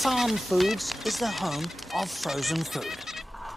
Farmfoods is the home of frozen food.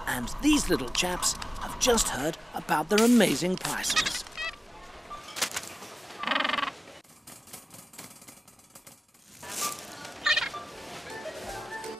And these little chaps have just heard about their amazing prices.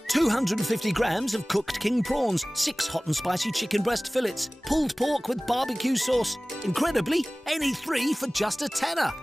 Two hundred and fifty grams of cooked king prawns, six hot and spicy chicken breast fillets, pulled pork with barbecue sauce. Incredibly, any three for just a tenner.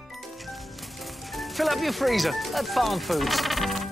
Fill up your freezer at Farmfoods.